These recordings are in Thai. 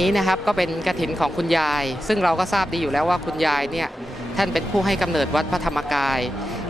นี้นะครับก็เป็นกระถินของคุณยาย ซึ่งเราก็ทราบดีอยู่แล้วว่าคุณยายเนี่ยท่านเป็นผู้ให้กำเนิดวัดพระธรรมกาย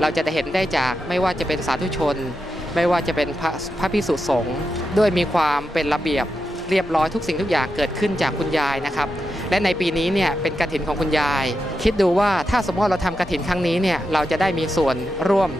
เราจะได้เห็นได้จากไม่ว่าจะเป็นสาธุชน ไม่ว่าจะเป็นพระพระพิสุสงฆ์ด้วยมีความเป็นระเบียบเรียบร้อยทุกสิ่งทุกอย่างเกิดขึ้นจากคุณยายนะครับ และในปีนี้เนี่ยเป็นกระถินของคุณยาย คิดดูว่าถ้าสมมติเราทำกระถินครั้งนี้เนี่ยเราจะได้มีส่วนร่วม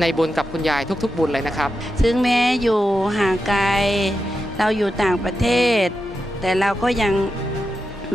ในบุญกับคุณยายทุก ๆ บุญเลยนะครับถึงแม้อยู่ห่างไกลเราอยู่ต่างประเทศ แต่เราก็ยัง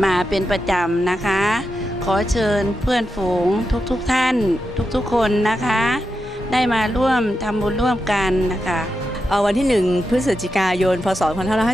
มาเป็นประจำนะคะ ขอเชิญเพื่อนฝูงทุกๆทท่านทุกๆคนนะคะ ได้มาร่วมทำบุญร่วมกันนะคะวันที่ 1 พฤศจิกายน พศ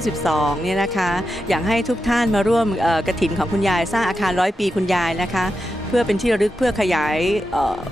2552 เนี่ยนะคะ อยากให้ทุกท่านมาร่วมกระถินของคุณยาย สร้างอาคารร้อยปีคุณยายนะคะ เพื่อเป็นที่ระลึกเพื่อขยาย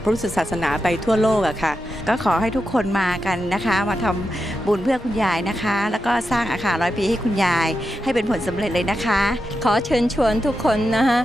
พระพุทธศาสนาไปทั่วโลกอะค่ะ ก็ขอให้ทุกคนมากันนะคะ มาทำบุญเพื่อคุณยายนะคะ แล้วก็สร้างอาคารร้อยปีให้คุณยาย ให้เป็นผลสำเร็จเลยนะคะ ขอเชิญชวนทุกคนนะคะ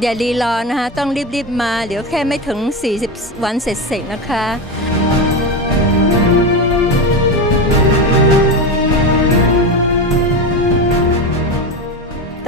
อย่ารีรอนะคะต้องรีบๆมา เดี๋ยวแค่ไม่ถึง 40 วันเสร็จๆนะคะ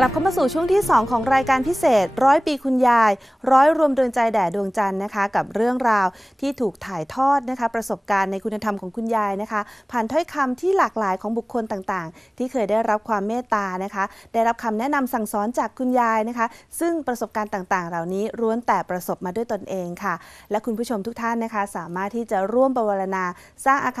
กลับเข้ามาสู่ช่วงที่ 2 ของรายการพิเศษ ร้อยปีคุณยาย ร้อยรวมดวงใจแด่ดวงจันทร์นะคะ กับเรื่องราวที่ถูกถ่ายทอดนะคะ ประสบการณ์ในคุณธรรมของคุณยายนะคะ ผ่านถ้อยคำที่หลากหลายของบุคคลต่างๆ ที่เคยได้รับความเมตตานะคะ ได้รับคำแนะนำสั่งสอนจากคุณยายนะคะ ซึ่งประสบการณ์ต่างๆ เหล่านี้ล้วนแต่ประสบมาด้วยตนเองค่ะ และคุณผู้ชมทุกท่านนะคะ สามารถที่จะร่วมประวรณาสร้างอาค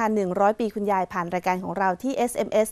าร 100 ปีคุณยายผ่านรายการของเราที่ SMS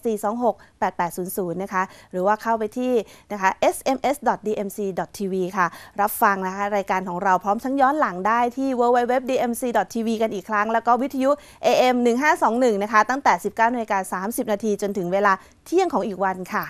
426 8800 นะคะ หรือว่าเข้าไปที่นะคะ sms.dmc.tv ค่ะ รับฟังนะคะ รายการของเราพร้อมทั้งย้อนหลังได้ที่ www.dmc.tv กันอีกครั้ง แล้วก็วิทยุ AM 1521 นะคะ ตั้งแต่ 19นาฬิกา30 นาทีจนถึงเวลาเที่ยงของอีกวันค่ะ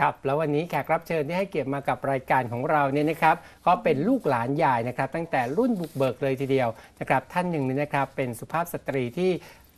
ครับแล้ววันนี้แขกรับเชิญที่ให้เกียรติมากับรายการของเราเนี่ยนะครับก็เป็นลูกหลานยายนะครับ ตั้งแต่รุ่นบุกเบิกเลยทีเดียวนะครับท่านหนึ่งเนี่ยนะครับเป็นสุภาพสตรีที่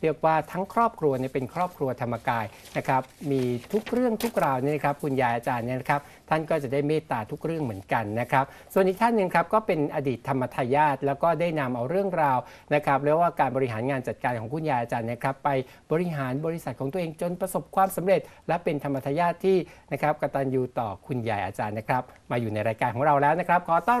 เรียกว่าทั้งครอบครัวเนี่ยเป็นครอบครัวธรรมกายนะครับมีทุกเรื่องทุกราวเนี่ยนะครับคุณยายอาจารย์เนี่ยนะครับท่านก็จะได้เมตตาทุกเรื่องเหมือนกันนะครับส่วนอีกท่านหนึ่งครับก็เป็นอดีตธรรมทายาทแล้วก็ได้นำเอาเรื่องราวนะครับเรียกว่าการบริหารงานจัดการของคุณยายอาจารย์นะครับไปบริหารบริษัทของตัวเองจนประสบความสำเร็จ และเป็นธรรมทายาทที่นะครับกตัญญูต่อคุณยายอาจารย์นะครับมาอยู่ในรายการของเราแล้วนะครับ ขอต้อน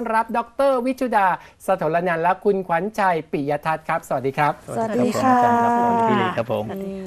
รับดร วิชุดาสถรนันและคุณขวัญชัยปิยทัศน์ครับ สวัสดีครับ สวัสดีค่ะพี่ลีครับผม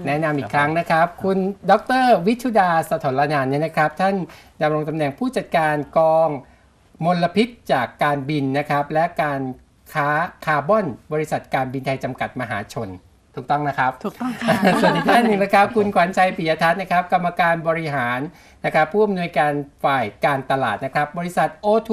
แนะนำอีกครั้งนะครับ คุณดรวิชุดาสถรนันท์เนี่ยนะครับ ท่านดำรงตำแหน่งผู้จัดการกองมลพิษจากการบินนะครับ และการค้าคาร์บอน บริษัทการบินไทยจำกัดมหาชน ถูกต้องนะครับ ถูกต้องค่ะส่วนอีกท่านหนึ่งนะครับ คุณขวัญชัยปิยทัศน์นะครับ กรรมการบริหารนะครับผู้อำนวยการฝ่ายการตลาดนะครับ บริษัท O2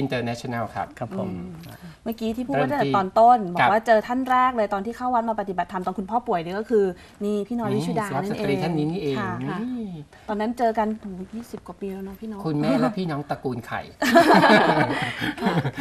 International ครับครับผม เมื่อกี้ที่พูดเริ่ว่ามตั้งแต่ที่ตอนต้น บอครักบ ว่าเจอท่านแรกเลยตอนที่เข้าวัดมาปฏิบัติธรรมตอนคุณพ่อป่วยนี่ก็คือนี่พี่น้อยวิชุดาสุภาพนั่สนเอตรีงท่านนี้นี่เองค่ะนี่ตอนนั้นเจอกันโอ้โห20กว่าปีแล้วเนาะพี่น้องคุณแม่และพี่น้องตระกูลไข่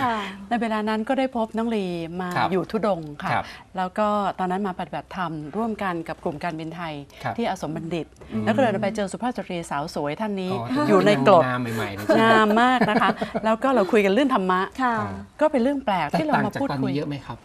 ค่ะ ในเวลานั้นก็ได้พบน้องลีมาครับอยู่ทุดงค์ค่ะ ครับแล้วก็ตอนนั้นมาปฏิบัติธรรมร่วมกันกับกลุ่มการบินไทย ครับที่อาสมบัณฑิต แล้วก็เดินไปเจอสุภาพสตรีสาวสวยท่านนี้อ๋ออยู่ในกรดงามใหม่ๆเลยใช่ไหมงามมากนะคะ แล้วก็เราคุยกันเรื่องธรรมะค่ะก็เป็นเรื่องแปลกแตกที่เราต่างมาจากพูดตอนคุยนี้เยอะไหมครับ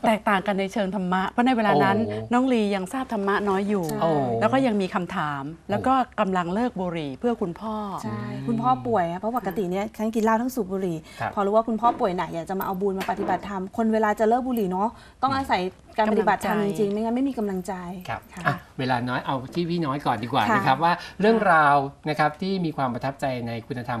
แตกต่างกันในเชิงธรรมะ เพราะในเวลานั้นโอ้น้องลียังทราบธรรมะน้อยอยู่ใช่โอ้แล้วก็ยังมีคำถาม แล้วก็กำลังเลิกบุหรี่เพื่อคุณพ่อ ใช่ คุณพ่อป่วยอะเพราะปกติเนี่ยทั้งกินเหล้าทั้งสูบบุหรี่ครับพอรู้ว่าคุณพ่อป่วยหนักอยากจะมาเอาบุญมาปฏิบัติธรรม คนเวลาจะเลิกบุหรี่เนาะต้องอาศัยการปฏิบัติธรรมกำลัจงใจริงๆไม่งั้นไม่มีกำลังใจครับค่ะอะเวลาน้อยเอาที่พี่น้อยก่อนดีกว่าค่ะนะครับว่าเรื่องราวนะครับที่มีความประทับใจในคุณธรรม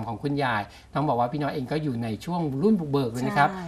ของคุณยาย ต้องบอกว่าพี่น้อยเองก็อยู่ในช่วงรุ่นบุกเบิกเลยนะครับใช่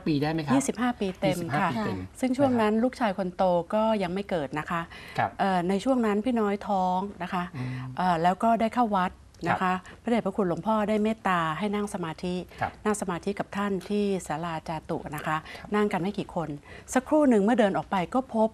25 ปีได้ไหมครับ25 ปีเต็ม25ค่ะปีเต็มซึ่งช่วงนั้นลูกชายคนโตก็ยังไม่เกิดนะคะครับเอ่อในช่วงนั้นพี่น้อยท้องนะคะอืมเอ่อแล้วก็ได้เข้าวัดนะครัคะบพระเดชพระคุณหลวงพ่อได้เมตตาให้นั่งสมาธิครับนั่งสมาธิกับท่านที่ศาลาจาตุนะคะ นั่งกันไม่กี่คน สักครู่หนึ่งเมื่อเดินออกไปก็พบ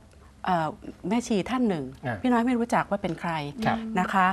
เอ่อแม่ชีท่านหนึ่งอ่าพี่น้อยไม่รู้จักว่าเป็นใครครับนะคะ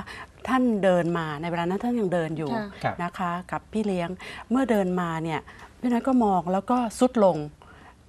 ท่านเดินมาในเวลานั้นท่านยังเดินอยู่ค่ะครับนะคะ กับพี่เลี้ยงเมื่อเดินมาเนี่ยพี่น้อยก็มองแล้วก็สุดลง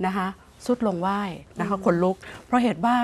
นะคะสุดลงไหว้นะคะขนลุก เพราะเหตุว่า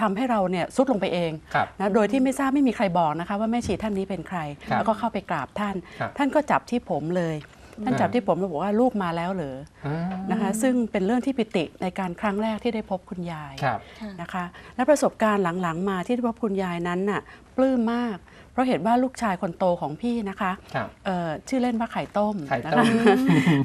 ทำให้เราเนี่ยสุดลงไปเองครับนะโดยที่ไม่ทราบไม่มีใครบอกนะคะ ว่าแม่ชีท่านนี้เป็นใครครับแล้วก็เข้าไปกราบท่านครับท่านก็จับที่ผมเลย ท่านจับที่ผมแล้วบอกว่าลูกมาแล้วเหรออ่านะคะซึ่งเป็นเรื่องที่ปิติในการครั้งแรกที่ได้พบคุณยายครับนะคะ และประสบการณ์หลังๆ มาที่ได้พบคุณยายนั้นน่ะปลื้มมากเพ ราะเห็นว่าลูกชายคนโตของพี่นะคะครับเอ่อชื่อเล่นว่าไข่ต้มไข่นะต้คะม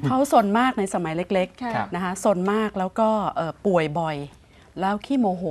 เขาสนมากในสมัยเล็กค่ะครับๆนะคะสนมากแล้วก็เอ่อป่วยบ่อย แล้วขี้โมโห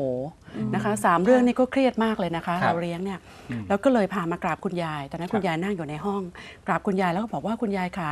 นะคะสามเรื่องนี้ก็เครียดมากเลยนะคะครับเราเลี้ยงเนี่ยอืมแล้วก็เลยพามากราบคุณยายตอนนั้นครับคุณยายนั่งอยู่ในห้อง กราบคุณยายแล้วก็บอกว่าคุณยายขา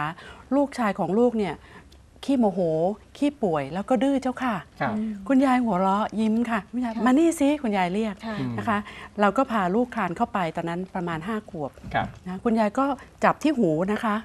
ลูกชายของลูกเนี่ย ขี้โมโห ขี้ป่วย แล้วก็ดื้อเจ้าค่ะ ครับ คุณยายหัวเราะยิ้มค่ะคุณยายมานี่สิคุณยายเรียกค่ะอืมนะคะ เราก็พาลูกคลานเข้าไปตอนนั้นประมาณ5ขวบครับ นะคุณยายก็จับที่หูนะคะ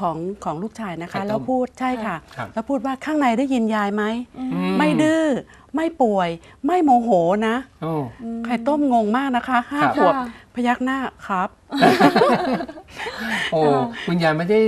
ของของลูกชายนะไข่คะ ต้มแล้วพูดใช่ค่ะ ครับ แล้วพูดว่าข้างในได้ยินยายไหมอืไม่ดื้อไม่ป่วย ไม่โมโหนะโอ้ ไข่ต้มงงมากนะคะห้าครับ ขวบค่ะ พยักหน้าครับ โอ้คุณยายไม่ได้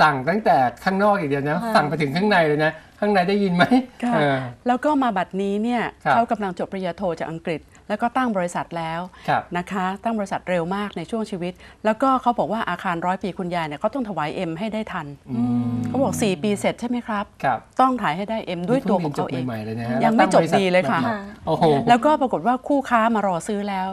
สั่งตั้งแต่ข้างนอกอย่างเดียวนะค่ะสั่งไปถึงข้างในเลยนะ ข้างในได้ยินไหมค่ะเออแล้วก็มาบัดนี้เนี่ยครับเขากำลังจบปริญญาโทจากอังกฤษ แล้วก็ตั้งบริษัทแล้วครับนะคะตั้งบริษัทเร็วมากในช่วงชีวิต แล้วก็เขาบอกว่าอาคารร้อยปีคุณยายเนี่ยเขาต้องถวายเอ็มให้ได้ทันอืมเขาบอก 4 ปีเสร็จใช่ไหมครับครับ ต้องถ่ายให้ได้เอ็มด้วยตัวของเขาเองพิ่รียนจบใหม่ๆเลยนะฮะยังไม่จบดีเลยค่ะตั้งบริษัทโอ้โหแล้วก็ปรากฏว่าคู่ค้ามารอซื้อแล้ว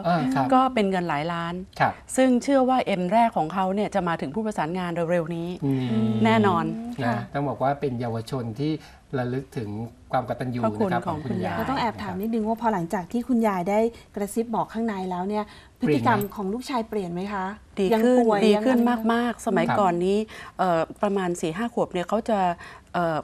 อ่าครับก็เป็นเงินหลายล้านครับซึ่งเชื่อว่าเอ็มแรกของเขาเนี่ยจะมาถึงผู้ประสานงานเร็วๆนี้อืมแน่นอนนะต้องบอกว่าเป็นเยาวชนที่ ระลึกถึงความกตัญญูพระคุณนะครับของคุณยายก็ต้องแอบถามนิดนึงว่าพอหลังจากที่คุณยายได้กระซิบบอกข้างในแล้วเนี่ยพฤติกรรมของลูกชายเปลี่ยนไหมคะดียังขึ้นป่วยดียังขึ้นอะไรมาก ๆ สมัยครับก่อนนี้เอ่อประมาณ4ี่ห้าขวบเนี่ยเขาจะเอ่อ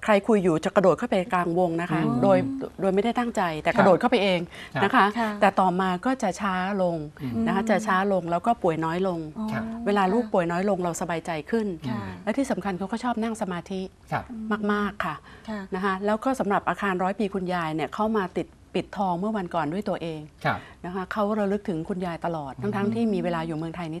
ใครคุยอยู่จะกระโดดเข้าไปกลางวงนะคะอืมโดยโดยไม่ได้ตั้งใจแต่ครับกระโดดเข้าไปเองครับนะคะค่ะแต่ต่อมาก็จะช้าลงอืมนะคะจะช้าลงแล้วก็ป่วยน้อยลงอ๋อครับเวลาลูกป่วยน้อยลงเราสบายใจขึ้นค่ะและที่สำคัญเขาก็ชอบนั่งสมาธิครับมากๆค่ะค่ะนะคะแล้วก็สำหรับอาคารร้อยปีคุณยายเนี่ยเข้ามาติด ปิดทองเมื่อวันก่อนด้วยตัวเองครับนะคะเขาระลึกถึงคุณยายตลอด ทั้งๆที่มีเวลาอยู่เมืองไทยนิ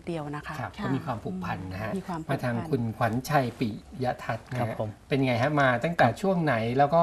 ดเดียวนะคะครับค่ะก็มีความผูกพันนะฮะมีความผูกพัมานทางคุณขวัญชัยปิยทัศน์นะฮะครับผมเป็นไงฮะมาตั้งแต่ช่วงไหนแล้วก็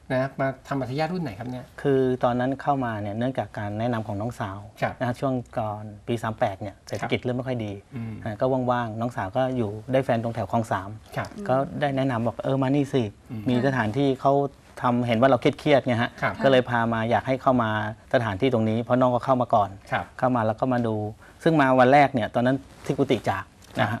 นะมาทำมัธยารุ่นไหนครับเนี่ยคือตอนนั้นเข้ามาเนี่ยเนื่องจากการแนะนำของน้องสาวครับนะฮะช่วงก่อนปี 38เนี่ยเศรษฐกิจเริ่มไม่ค่อยดีอืมนะก็ว่างๆ น้องสาวก็อยู่ได้แฟนตรงแถวคลองสามครับก็ได้แนะนำบอกเออมานี่สิอืมมีสถานที่เขา ทำเห็นว่าเราเครียดๆไงฮะครับก็เลยพามาอยากให้เข้ามาสถานที่ตรงนี้ เพราะน้องก็เข้ามาก่อน ครับ เข้ามาแล้วก็มาดู ซึ่งมาวันแรกเนี่ยตอนนั้นที่กุฏิจากนะฮะ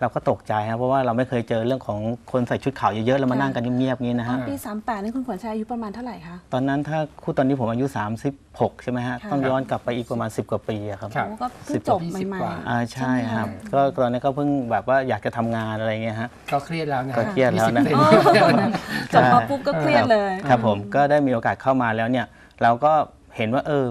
เราก็ตกใจครับเพราะว่าเราไม่เคยเจอเรื่องของคนใส่ชุดขาวเยอะๆแล้วมานั่งกันเงียบๆอย่างนี้นะฮะปี 38 นี่คุณขวัญชัยอายุประมาณเท่าไหร่คะ ตอนนั้นถ้าคู่ตอนนี้ผมอายุ 36 ใช่ไหมฮะค่ะต้องย้อนกลับไปอีกประมาณ 10 กว่าปีอะครับครับโอ้ก็เพิ่งจบสิบใหม่กว่าอ่าใช่ครับ ก็ตอนนี้ก็เพิ่งแบบว่าอยากจะทำงานอะไรเงี้ยฮะก็เครียดแล้วนะก็เครียดแล้วนะยี่สิบเซนๆจบมาปุ๊บก็เครียดเลยครับผมก็ได้มีโอกาสเข้ามาแล้วเนี่ยเราก็เห็นว่าเออ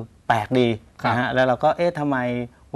แปลกดีครับนะฮะแล้วเราก็เอ๊ะทำไม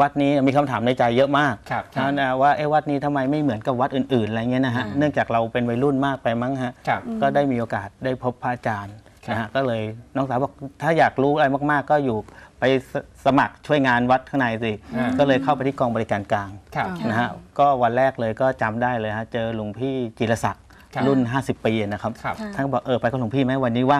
วัดนี้มีคำถามในใจเยอะมากครับนะนะว่าเอ๊ะวัดนี้ทำไมไม่เหมือนกับวัดอื่นๆอะไรเงี้ยนะฮะค่ะเนื่องจากเราเป็นวัยรุ่นมากไปมั้งฮะครับก็ได้มีโอกาสได้พบพระอาจารย์ครับนะฮะก็เลยน้องสาวบอกถ้าอยากรู้อะไรมากๆ ก็อยู่ไปสสมัครช่วยงานวัดข้างในสิอ่าก็เลยเข้าไปที่กองบริการกลางครับค่ะนะฮะก็วันแรกเลยก็จำได้เลยฮะเจอหลวงพี่จิรศักดิ์ค รับรุ่น 50 ปีนะครับครับค่ะท่านก็บอกเออไปกับหลวงพี่ไหมวันนี้ว่า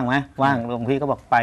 งไหมว่างหลวงพี่ก็บอกไป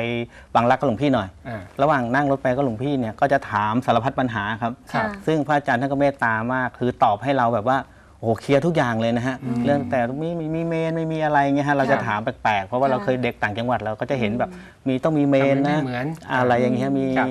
บางรักกับหลวงพี่หน่อย อ่า ระหว่างนั่งรถไปก็หลวงพี่เนี่ยก็จะถามสารพัดปัญหาครับ ครับ ซึ่งพระอาจารย์ท่านก็เมตตามากคือตอบให้เราแบบว่าโอ้โหเคลียร์ทุกอย่างเลยนะฮะเรื่องแต่ไม่มีมีเมนไม่มีอะไรเงี้ยฮะเราจะถามแปลกๆเพราะว่าเราเคยเด็กต่างจังหวัดเราก็จะเห็นแบบ มีต้องมีเมนทำไมนะไม่เหมือนอะไรอย่างเงี้ยมีครับ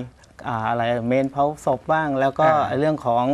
อ่าอะไรเมนเผาศพบ้าง แล้วก็อ่าเรื่องของ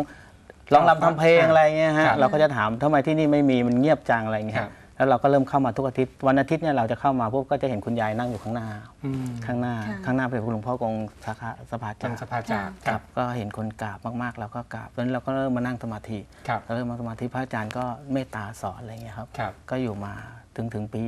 ร้องรำทำเพลงครับอะไรเงี้ยครัฮะบเราก็จะถามทำไมที่นี่ไม่มีมันเงียบจังอะไรเงี้ครัยบแล้วเราก็เริ่มเข้ามาทุกอาทิตย์วันอาทิตย์เนี่ยเราจะเข้ามาปุ๊บก็จะเห็นคุณยายนั่งอยู่ข้างหน้าอืมข้างหน้าค่ะข้างหน้าเป็นคุณหลวงพ่อกงสาขาสภาจัจางสภาจากคครัรับบก็เห็นคนกราบมากๆเราก็กราบตอนนี้เราก็เริ่มมานั่งสมาธิครับเราเริ่มมาสมาธิพระอาจารย์ก็เมตตาสอนอะไรเงี้ยครับครับก็อยู่มาถึงถึงปี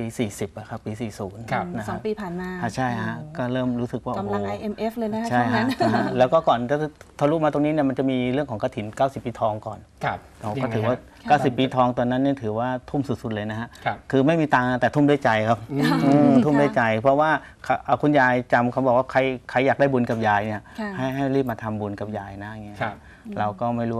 ปี 40อะครับปี 40ครับนะคสอรังบปีผ่านมาอ่าใช่ฮะก็เริ่มรู้สึกว่าโอ้กำโหลัง IMF เลยนะคะใช่ช่วงฮะนั้น นะฮะแล้วก็ก่อนจะทะลุมาตรงนี้เนี่ยมันจะมีเรื่องของกระถิน 90 ปีทองก่อนครับเราก็ยังไงถือว่า ฮะ 90 ปีทองตอนนั้นเนี่ยถือว่าทุ่มสุดๆเลยนะฮะครับ คือไม่มีตังค์แต่ทุ่มด้วยใจครับอืมอืมทุ่มด้วยใจ เพราะว่าเขาเอาคุณยายจำเขาบอกว่าใครใครอยากได้บุญกับยายเนี่ยค่ะ ให้ให้รีบมาทำบุญกับยายนะอย่างเงี้ย ครับ เราก็ไม่รู้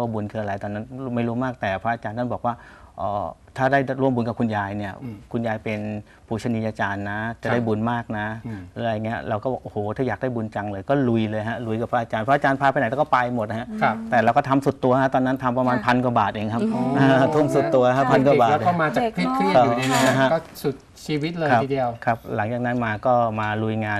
ว่าบุญคืออะไรตอนนั้นไม่รู้มากแต่พระอาจารย์ท่านบอกว่าเอ่อ ถ้าได้ร่วมบุญกับคุณยายเนี่ยอืมคุณยายเป็นปูชนียาจารย์นะ จะครับได้บุญมากนะอืมอะไรเงี้ยเราก็บอกโอ้โหถ้าอยากได้บุญจังเลย ก็ลุยเลยฮะลุยกับพระอาจารย์พระอาจารย์พาไปไหนเราก็ไปหมดนะฮะครับแต่เราก็ทำสุดตัวฮะตอนนั้นทำประมาณค่ะพันกว่าบาทเองครับอ๋ออ่าทุ่มสุดตัวฮะพันกว่าบาทแล้วก็มาจากเครียดๆอยู่เนี่ยครันะบฮะก็สุดชีวิตเลยครับทีเดียวครับ หลังจากนั้นมาก็มาลุยงาน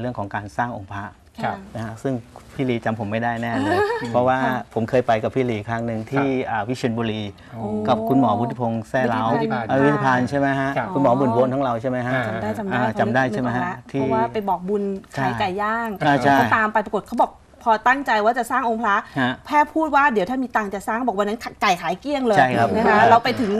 เรื่องของการสร้างองค์พระ ครับ นะฮะซึ่งพี่ลีจำผมไม่ได้แน่เลย เพราะว่าผมเคยไปกับพี่ลีครั้งหนึ่งที่อ่าวิเชียรบุรีโอ้กับคุณหมอวุฒิพงษ์แซ่เล้าวุฒิพานเออวุฒิพานใช่ไหมฮะ ครับ คุณหมอบุญวนทั้งเราใช่ไหมฮะอ่าจำได้จำได้อ่าพอจำได้นึกใช่ไหมฮะนึกออกแล้วที่เพราะว่าไปบอกบุญใช่ขายไก่ย่างอ่าใช่เขาตามไปปรากฏเขาบอกพอตั้งใจว่าจะสร้างองค์พระฮะแพทย์พูดว่าเดี๋ยวถ้ามีตังค์จะสร้างบอกวันนั้นไก่ขายเกลี้ยงเลยใช่ครับนะคะครับเราไปถึง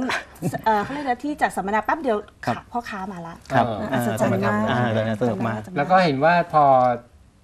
เอ่อเขาเรียกนะที่จัดสัมมนาแป๊บเดียวครับ พ่อค้ามาละ ครับเอออัศจรรย์มาก อ่าตอนนั้นสนุกมากจำได้แล้วก็เห็นว่าพอ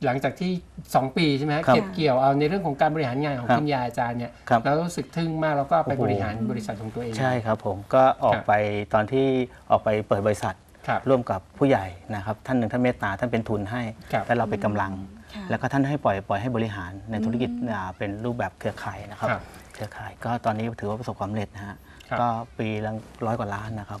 หลังจากที่ 2 ปีใช่ไหมฮะครับเก็บเกี่ยวเอาในเรื่องของการบริหารงานของครับคุณยายอาจารย์เนี่ยครับ แล้วรู้สึกทึ่งมากแล้วก็ไปโอ้โหบริหารบริษัทของตัวเอง ใช่ครับผมก็ออกครับ ไปตอนที่ออกไปเปิดบริษัท ครับ ร่วมกับผู้ใหญ่นะครับท่านหนึ่งท่านเมตตาท่านเป็นทุนให้ ครับแต่เราเป็นกำลัง ค่ะแล้วก็ท่านให้ปล่อยปล่อยให้บริหารในธุรกิจอ่าเป็นรูปแบบเครือข่ายนะครับ ครับ เครือข่ายก็ตอนนี้ถือว่าประสบความสำเร็จนะฮะ ครับก็ปีละร้อยกว่าล้านนะครับ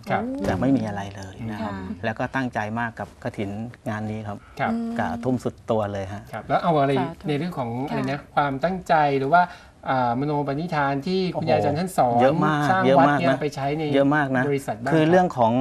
ครับ แต่ไม่มีอะไรเลยนะครับ ค่ะ แล้วก็ตั้งใจมากกับกระถินงานนี้ครับครับกะทุ่มสุดตัวเลยฮะ ครับแล้วเอาอะไรสาธุในเรื่องของค่ะอะไรนะความตั้งใจหรือว่าอ่า มโนปณิธานที่คุณยายอาจารย์ท่านสอนเยอะมากสร้างเยอะวัดมากเนี่ยนะไปใช้ในเยอะมากนะบริษัทบ้างคือรับเรื่องของ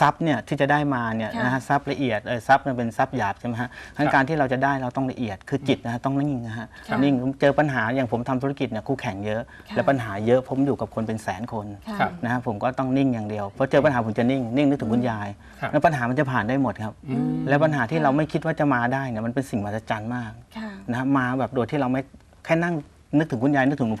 ทรัพย์เนี่ยที่จะได้มาเนี่ยค่ะนะฮะทรัพย์ละเอียดเออทรัพย์มันเป็นทรัพย์หยาบใช่ไหมฮะงั้นการที่เราจะได้เราต้องละเอียดคือจิตนะฮะต้องนิ่งนะฮะค่ะนิ่งเจอปัญหาอย่างผมทำธุรกิจเนี่ยคู่แข่งเยอะค่ะและปัญหาเยอะผมอยู่กับคนเป็นแสนคนค่ะครับนะฮะผมก็ต้องนิ่งอย่างเดียวเพราะเจอปัญหาผมจะนิ่งนิ่งนึกถึงคุณยายครับแล้วปัญหามันจะผ่านได้หมดครับอืมแล้วปัญหาที่เราไม่คิดว่าจะมาได้เนี่ยมันเป็นสิ่งมหัศจรรย์มากค่ะนะฮะมาแบบโดยที่เราไม่แค่นั่ง นึกถึงคุณยายนึกถึงหลวง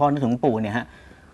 พ่อนึกถึงหลวงปู่เนี่ยฮะ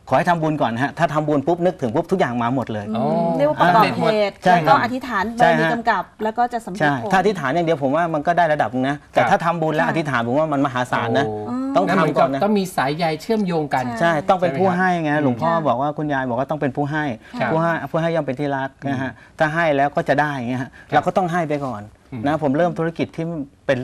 ขอให้ทำบุญก่อนนะฮะถ้าทำบุญปุ๊บนึกถึงปุ๊บทุกอย่างมาหมดเลยอ๋อเรียกว่าประกอบสำเร็จหมดเหตุใช่แล้วก็ครับอธิษฐานบาใช่รมีฮะกำกับแล้วก็จะสำเร็จใช่ผล ถ้าอธิษฐานอย่างเดียวผมว่ามันก็ได้ระดับนึงนะแต่ครับถ้าทำบุญและค่ะ อธิษฐานผมว่ามันมหาศาลนะโอ้ต้องนั่นเหมือนทำก่กัอบนนะต้องมีสายใยเชื่อมโยงกัน ใช่ใช่ต้องเป็นผู้ให้ไงใช่ไหมครับหลวงพ่อค่ะบอกว่าคุณยายบอกว่าต้องเป็นผู้ให้ ครับผู้ให้ผู้ให้ย่อมเป็นที่รักนะฮะถ้าให้แล้วก็จะได้อย่างเงี้ยฮะเราก็ต้องให้ไปก่อนอืมนะผมเริ่มธุรกิจที่เป็น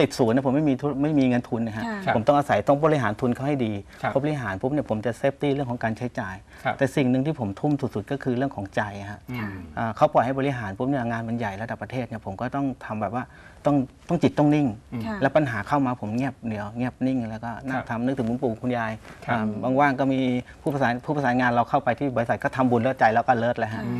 ติดศูนย์นะผมไม่มีธุไม่มีเงินทุนนะฮะค่ะครับผมต้องอาศัยต้องบริหารทุนเขาให้ดีครับพอบริหารปุ๊บเนี่ยผมจะเซฟตี้เรื่องของการใช้จ่าย ครับ แต่สิ่งหนึ่งที่ผมทุ่มสุดๆก็คือเรื่องของใจฮะ อืม อ่าเขาปล่อยให้บริหารปุ๊บเนี่ยงานมันใหญ่ระดับประเทศเนี่ยผมก็ต้องทำแบบว่าต้องต้องจิตต้องนิ่ง ค่ะ แล้วปัญหาเข้ามาผมเงียบเดียวเงียบนิ่งแล้วก็นั่คงรับทำนึกถึงคุณปู่คุณยายครับ อ่าว่างๆก็มีผู้ประสานผู้ประสานงานเราเข้าไปที่บริษัทก็ทำบุญแล้วใจแล้วก็เลิศแล้วฮะอื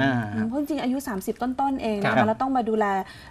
อ่า อืมเพราะจริงๆอายุ 30 ต้นๆเองครันะบคะแล้วต้องมาดูแล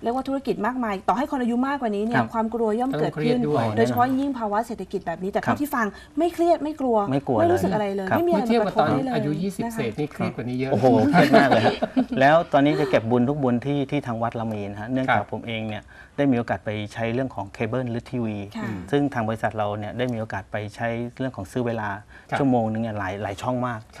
เรียกว่าธุรกิจมากมาย ต่อให้คนอายุมากกว่านี้เนี่คยรับความกลัวย่อมต้องเกิดเครียขึ้ดนด้วยโดยเฉพาะยิ่งภาวะเศรษฐกิจแบบนี้แต่ครัเท่าบที่ฟังไม่เครียดไม่กลัวไม่กลัวไม่รู้เลยสึกอะไรเลย ครับ ไม่มีอะไรเมื่อเทียบมากับกระทตบอนได้เลยอายุนะ20คะเศษนี่เครียดกว่านี้เยอะ โอ้โหเครียดมากเลยฮะแล้วตอนนี้จะเก็บบุญทุกบุญที่ที่ทางวัดเรามีนะฮะเนื่องครัจากบ ผมเองเนี่ยได้มีโอกาสไปใช้เรื่องของเคเบิลหรือทีวีค่ะ ซึ่งทางบริษัทเราเนี่ยได้มีโอกาสไปใช้เรื่องของซื้อเวลาครับ ชั่วโมงนึงเนี่ยหลายหลายช่องมาก ค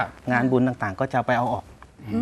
รับ งานบุญต่างๆ ก็จะไปเอาออก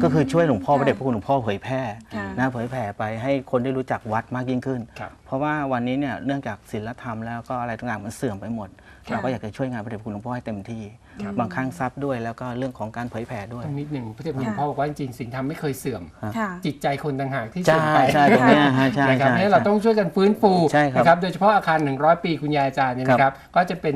ก็คือช่วยหลวงพ่อพระเดชพระคุณหลวงพ่อเผยแพร่ค่ะนะเผยแผ่ไปให้คนได้รู้จักวัดมากยิ่งขึ้นครับเพราะว่าวันนี้เนี่ยเนื่องจากศีลธรรมแล้วก็อะไรต่างๆมันเสื่อมไปหมดค่ะเราก็อยากจะช่วยงานพระเดชพระคุณหลวงพ่อให้เต็มที่ครับบางครั้งทรัพย์ด้วยแล้วก็เรื่องของการเผยแผ่ด้วยต้องนิดหนึ่งพระเดชพระคุณพ่อบอกว่าจริงๆสิ่งทำไม่เคยเสื่อมค่ะจิตใจคนต่างหากที่ใช่เสื่อมไปใช่ตรงเนี้ยฮะใช่นะครับใช่ให้เราต้องช่วยกันฟื้นฟูใช่ครับนะครับโดยเฉพาะอาคาร 100 ปีคุณยายอาจารย์เนี่ยครับนะครับก็จะเป็น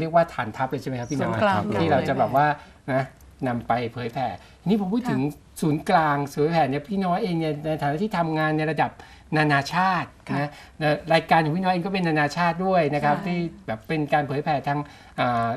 เรียกว่าฐานทัพเลยใช่ไหมครับพี่น้อยศูนย์กลางที่เราจะแบบว่านะ นำไปเผยแผ่ทีนี่ผมพูดถึงศูนย์กลางเผยแผ่เนี่ยพี่น้อยเองเนี่ยในฐานะที่ทำงานในระดับนานาชาตินะนะรายการของพี่น้อยเองก็เป็นนานาชาติด้วยนะครับใช่ที่แบบเป็นการเผยแผ่ทางอ่า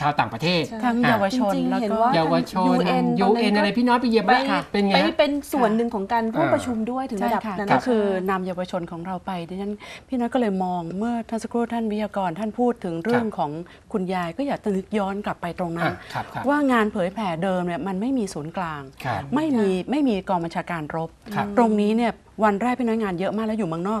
ชาวต่างประเทศใช่ทั้งอะเยาวชนจริงๆแล้วเห็นก็ ว่า เยาวชน UN ยูเอ็นอะไรพี่น้อยไปเหยียบไปบ้างเป็นไงไปฮะ เป็นส่วนหนึ่งของการร่วมอ่าประชุมด้วยถึงใช่ระดับค่ะนั้นก็คือนำเยาวชนของเราไปดิฉันพี่น้อยก็เลยมองเมื่อท่านสักครู่ท่านวิทยากรท่านพูดถึงเรื่องของคุณยายก็อยากจะนึกย้อนกลับไปตรงนั้นอะครับครับ ว่างานเผยแผ่เดิมเนี่ยมันไม่มีศูนย์กลาง ครับไม่มีไม่มีกองบัญชาการรบ ครับ ตรงนี้เนี่ยวันแรกพี่น้อยงานเยอะมากแล้วอยู่เมืองนอก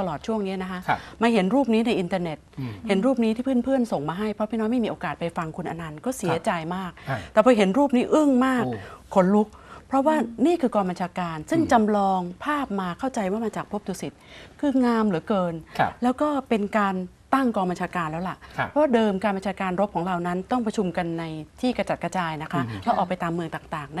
ตลอดช่วงนี้นะคะครับมาเห็นรูปนี้ในอินเทอร์เน็ต อืมเห็นรูปนี้ที่เพื่อนๆส่งมาให้เพราะพี่น้อยไม่มีโอกาสไปฟังคุณอนันต์ก็เสียใจมากครับแต่พอเห็นรูปนี้อึ้งมากโอ้ ขนลุก เพราะว่านี่คือกองบัญชาการ ซึ่งจำลองภาพมาเข้าใจว่ามาจากภพดุสิตคืองามเหลือเกิน ครับ แล้วก็เป็นการตั้งกองบัญชาการแล้วล่ะ ครับเพราะเดิมการบัญชาการรบของเรานั้นต้องประชุมกันในที่กระจัดกระจายนะคะอืมแล้วออกไปตามเมืองต่างๆ ใน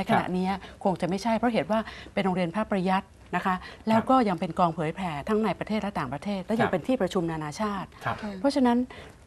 ขณะนี้คงจะไม่ใช่เพราะเหตุว่าเป็นโรงเรียนภาคประยัด นะคะแล้วก็ยังเป็นกองเผยแผ่ทั้งในประเทศและต่างประเทศ และยัครังบเป็นที่ประชุมนานาชาติครับเพราะฉะนั้น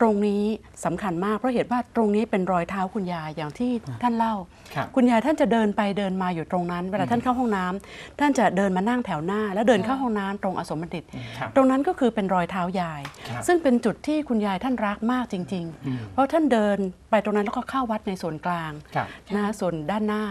ตรงนี้สำคัญมากเพราะเหตุว่าตรงนี้เป็นรอยเท้าคุณยายอย่างที่ท่านเล่าครับคุณยายท่านจะเดินไปเดินมาอยู่ตรงนั้น เวลาท่านเข้าห้องน้ำท่านจะเดินมานั่งแถวหน้า แล้วเดินเข้าห้องน้ำตรงอสมบัณฑิตครับตรงนั้นก็คือเป็นรอยเท้ายายครับซึ่งเป็นจุดที่คุณยายท่านรักมากจริงอืมๆเพราะท่านเดินไปตรงนั้นแล้วก็เข้าวัดในส่วนกลางครับนะคะส่วนด้านหน้า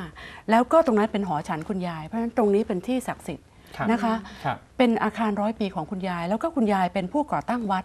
แล้วก็ตรงนั้นเป็นหอฉันคุณยาย เพราะฉะนั้นตรงนี้เป็นที่ศักดิ์สิทธิ์ครับนะคะครับเป็นอาคารร้อยปีของคุณยาย แล้วก็คุณยายเป็นผู้ก่อตั้งวัด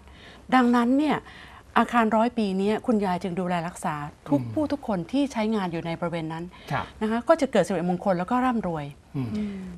ดังนั้นเนี่ยอาคารร้อยปีนี้คุณยายจึงดูแลรักษาทุกอืมผู้ทุกคนที่ใช้งานอยู่ในบริเวณนั้นครับนะคะก็จะเกิดสิริมงคลแล้วก็ร่ำรวยอืม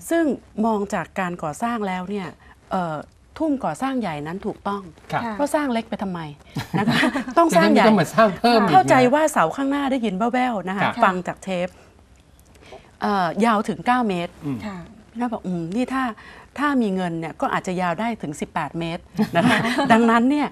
ซึ่งมองจากการก่อสร้างแล้วเนี่ยเอ่อ ทุ่มก่อสร้างใหญ่นั้นถูกต้อง ครับค่ะเพราะสร้างเล็กไปทำไมนะคะ ต้องสร้างใหญ่ต้องมาสร้างเพิ่มอีกนะ เข้าใจว่าเสาข้างหน้าได้ยินแว่วๆนะคะ ครับ ฟังจากเทปเอ่อยาวถึง 9 เมตรอืมค่ะพี่น้อยบอกอืมนี่ถ้าถ้ามีเงินเนี่ยก็อาจจะยาวได้ถึง 18 เมตรนะคะ ดังนั้นเนี่ย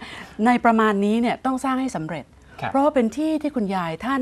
ในประมาณนี้เนี่ยต้องสร้างให้สำเร็จ ครับ เพราะว่าเป็นที่ที่คุณยายท่าน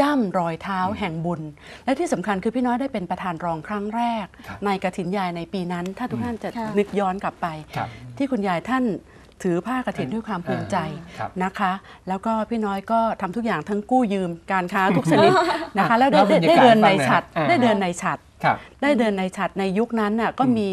ย่ำรอยเท้าแห่งบุญ และที่สำคัญคือพี่น้อยได้เป็นประธานรองครั้งแรกครับในกระถินยายในปีนั้น ถ้าทุกท่านจะค่ะนึกย้อนกลับไปครับที่คุณยายท่านถือผ้ากระถินด้วยความภูมิใจครับนะคะ แล้วก็พี่น้อยก็ทำทุกอย่างทั้งกู้ยืมการค้าทุกชนิดนะคะ แล้วได้เล่าบรรยากาศได้เดินในให้ฟังหน่อยฉัดอ่าได้เดินในฉัดครับได้เดินในฉัดในยุคนั้นน่ะก็อืมมี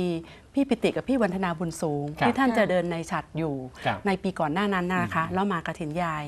พี่ปิติกับพี่วันธนาบุญสูงครับที่ท่านจะเดินในฉัดอยู่ครับในปีก่อนหน้านั้นนะคะแล้วมากระถินยาย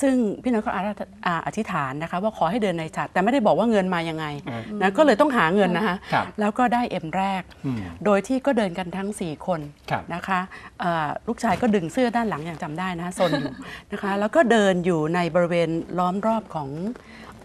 ซึ่งพี่น้อยก็อาราธอ่าอธิษฐานนะคะว่าขอให้เดินในฉัดแต่ไม่ได้บอกว่าเงินมายังไงอืมนะก็เลยต้องหาเงินนะคะครับแล้วก็ได้เอ็มแรกอืมโดยที่ก็เดินกันทั้ง 4 คนครับนะคะเอ่อลูกชายก็ดึงเสื้อด้านหลังอย่างจำได้นะคะซนอยู่นะคะแล้วก็เดินอยู่ในบริเวณล้อมรอบของ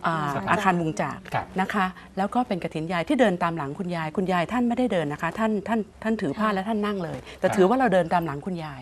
อ่าสะพาน อาคารมุงจากครับ นะคะ แล้วก็เป็นกระถินยายที่เดินตามหลังคุณยาย คุณยายท่านไม่ได้เดินนะคะ ท่านท่านท่านถือผ้าและท่านนั่งเลย แต่ถือว่าเราเดินตามหลังคุณยาย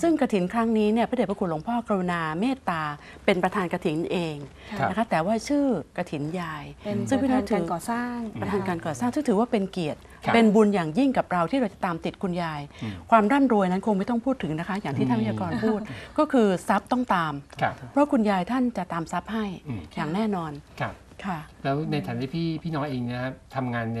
ซึ่งกระถินครั้งนี้เนี่ยพระเดชพระคุณหลวงพ่อกรุณาเมตตา เป็นประธานกระถินเองครับนะคะแต่ว่าชื่อกระถินยายเป็นซึ่งปพี่ระน้ธาอนยการถือก่อสร้างประธานการก่อสร้างซึ่งถือว่าเป็นเกียรติครับเป็นบุญอย่างยิ่งกับเราที่เราจะตามติดคุณยายอืมความร่ำรวยนั้นคงไม่ต้องพูดถึงนะคะ อย่างที่ท่านวิทยากรพูด ก็คือทรัพย์ต้องตามครับเพราะคุณยายท่านจะตามทรัพย์ให้อืมอย่างแน่นอนครับค่ะแล้วในฐานะที่พี่พี่น้อยเองนะครับทำงานใน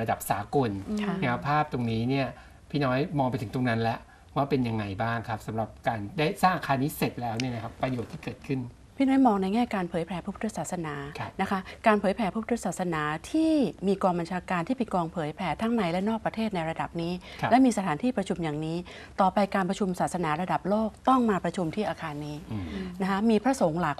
ระดับสากลค่ะนะครับภาพตรงนี้เนี่ยพี่น้อยมองไปถึงตรงนั้นแล้ว ว่าเป็นยังไงบ้างครับสำหรับการได้สร้างอาคารนี้เสร็จแล้วเนี่ยนะครับประโยชน์ที่เกิดขึ้นพี่น้อยมองในแง่การเผยแผ่พระพุทธศาสนาครับนะคะ การเผยแผ่พระพุทธศาสนาที่มีกองบัญชาการที่เป็นกองเผยแผ่ทั้งในและนอกประเทศในระดับนี้ครับและมีสถานที่ประชุมอย่างนี้ ต่อไปการประชุมศาสนาระดับโลกต้องมาประชุมที่อาคารนี้อืมนะคะมีพระสงฆ์หลาก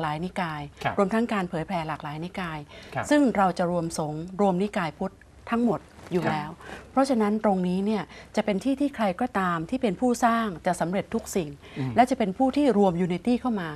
หลายนิกายครับรวมทั้งการเผยแผ่หลากหลายนิกายครับซึ่งเราจะรวมสงฆ์รวมนิกายพุทธ ทั้งหมดอยู่ครับแล้ว เพราะฉะนั้นตรงนี้เนี่ยจะเป็นที่ที่ใครก็ตามที่เป็นผู้สร้างจะสำเร็จทุกสิ่งอืมและจะเป็นผู้ที่รวมยูนิตี้เข้ามา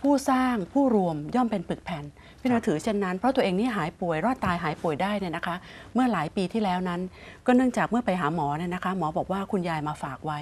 ผู้สร้างผู้รวมย่อมเป็นปึกแผ่นพี่น้อยถือเช่นนั้นเพราะตัวเองนี่หายป่วยรอดตายหายป่วยได้เนี่ยนะคะ เมื่อหลายปีที่แล้วนั้น ก็เนื่องจากเมื่อไปหาหมอเนี่ยนะคะ หมอบอกว่าคุณยายมาฝากไว้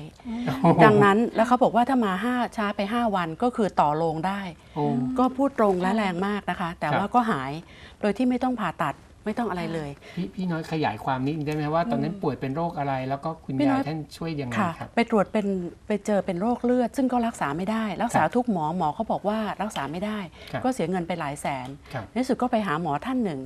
ดังนั้นแล้วเขาบอกว่าถ้ามาห้าช้าไป 5 วันก็คือต่อลงได้โอ้ก็พูดตรงและแรงมากนะคะ แต่ครับว่าก็หายโดยที่ไม่ต้องผ่าตัด ไม่ต้องอะไรเลย พี่พี่น้อยขยายความนิดนึงได้ไหมว่าตอนนั้นป่วยเป็นโรคอะไร แล้วก็คุณพี่น้ยาอย ยท่านช่วยยังไงค่ะ ครับ ไปตรวจเป็นไปเจอเป็นโรคเลือด ซึ่งก็รักษาไม่ได้ รักษาครับทุกหมอหมอเขาบอกว่ารักษาไม่ได้ ครับ ก็เสียเงินไปหลายแสน ครับ ในที่สุดก็ไปหาหมอท่านหนึ่ง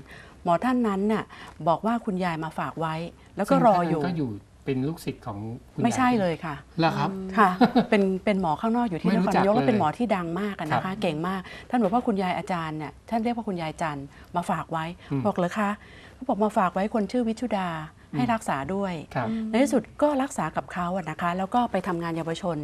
หมอท่านนั้นน่ะบอกว่าคุณยายมาฝากไว้ แล้วก็ซึ่งรอท่านอยู่ก็อยู่ เป็นลูกศิษย์ของคุณไม่ใช่าเลยค่ะเหรอครับ ค่ะ เป็นเป็นหมอข้างนอกอยู่ที่ไม่นรู้ครจักนายกแล้วเป็นเลยหมอที่ดังมากอะนะครัคะ บเก่งมาก ท่านบอกว่าคุณยายอาจารย์เนี่ยท่านเรียกว่าคุณยายจันทร์มาฝากไว้ อืม บอกเลยคะเขาบอกมาฝากไว้คนชื่อวิชุดาให้รักษาด้วย ครับ ในที่สุดก็รักษากับเขาอะนะคะ แล้วก็ไปทำงานเยาวชน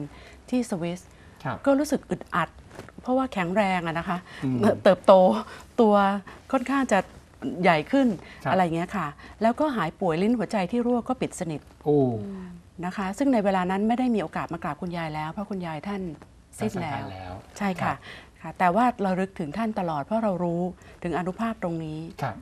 ที่สวิส ครับ ก็รู้สึกอึดอัด เพราะว่าแข็งแรงอะนะคะ อืมเติบโตตัวค่อนข้างจะ ใหญ่ขึ้นครับ อะไรอย่างเงี้ยค่ะ แล้วก็หายป่วยลิ้นหัวใจที่รั่วก็ปิดสนิทโอ้ นะคะ ซึ่งในเวลานั้นไม่ได้มีโอกาสมากราบคุณยายแล้ว เพราะคุณยายท่านสิ้นสังแล้ขาวรแล้ว ใช่ค่ะค่ะ แต่ว่าเราลึกถึงท่านตลอดเพราะเรารู้ถึงอนุภาพตรงนี้ ครับ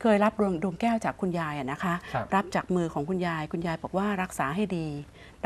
เคยรับดวงดวงแก้วจากคุณยายอะนะคะ ครับ รับจากมือของคุณยาย คุณยายบอกว่ารักษาให้ดี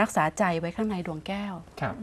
รักษาใจไว้ข้างในดวงแก้ว ครับ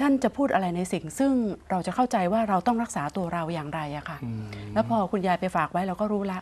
ท่านจะพูดอะไรในสิ่ง ซึ่งเราจะเข้าใจว่าเราต้องรักษาตัวเราอย่างไรอะค่ะอืมแล้วพอคุณยายไปฝากไว้เราก็รู้ละ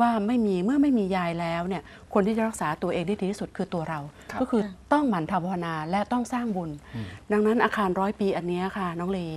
ว่าไม่มีเมื่อไม่มียายแล้วเนี่ยคนที่จะรักษาตัวเองได้ดีที่สุดคือตัวเราครับก็คือต้องหมั่นทำภาวนาและต้องสร้างบุญอืมดังนั้นอาคารร้อยปีอันเนี้ยค่ะน้องลี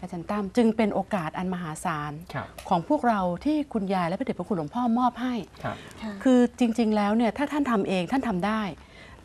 อาจารย์ตั้มจึงเป็นโอกาสอันมหาศาลครับของพวกเราที่คุณยายและพระเดชพระคุณหลวงพ่อมอบให้ครับคือจริง ๆ แล้วเนี่ยถ้าท่านทำเองท่านทำได้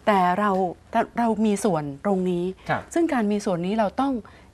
แต่เราเรามีส่วนตรงนี้ครับซึ่งการมีส่วนนี้เราต้อง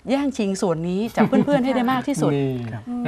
แย่งชิงส่วนนี้จากเพื่อนๆให้ได้มากที่สุดนี่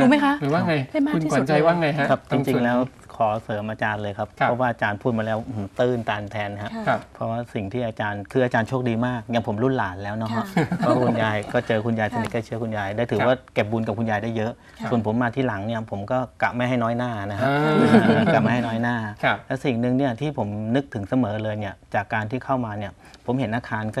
ถูกไหมคะหรือว่าไงให้มากคุณที่ขวัสุญดใจเลยว่าไงฮะครับจตริงส่วนๆแล้วนี้ ขอเสริมอาจารย์เลยครับ ครับเพราะว่าอาจารย์พูดมาแล้วอื้อหือตื้นตันแทนฮะครับ เพราะว่าสิ่งที่อาจารย์คืออาจารย์โชคดีมากอย่างผมรุ่นหลานแล้วเนาะฮะเพราะคุณยายก็เจอคุณยายสนิทใกล้เชื้อคุณยาย ได้ถือครับว่าเก็บบุญกับคุณยายได้เยอะ ส่วนผมมาที่หลังเนี่ยผมก็กะไม่ให้น้อยหน้านะฮะอ่า กะไม่ให้น้อยหน้า ครับ และสิ่งหนึ่งเนี่ยที่ผมนึกถึงเสมอเลยเนี่ยจากการที่เข้ามาเนี่ยผมเห็นอาคารก็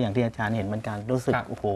อย่างที่อาจารย์เห็นเหมือนกันรู้สึกครับ โอ้โห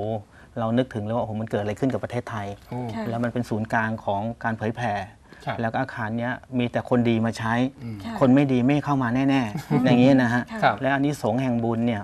เรานึกถึงเลยว่าโอ้โหมันเกิดอะไรขึ้นกับประเทศไทย โอ้ ค่ะ แล้วมันเป็นศูนย์กลางของการเผยแผ่ครับ แล้วก็อาคารเนี้ยมีแต่คนดีมาใช้อืมค่ะคนไม่ดีไม่เข้ามาแน่ๆ อย่างนี้นะฮะครับและอันนี้สงส์แห่งบุญเนี่ย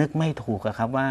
นึกไม่ถูกอะครับว่า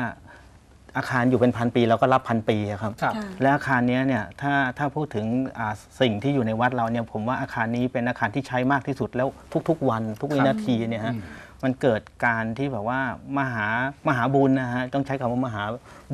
อาคารอยู่เป็นพันปีเราก็รับพันปีอะครับครับค่ะและอาคารเนี้ยเนี่ยถ้าถ้าพูดถึงอ่าสิ่งที่อยู่ในวัดเราเนี่ยผมว่าอาคารนี้เป็นอาคารที่ใช้มากที่สุดแล้วทุกๆ วันทุกวินาทีเนี่ยฮะอืมมันเกิดการที่แบบว่ามหามหาบุญนะฮะต้องใช้คำว่ามหา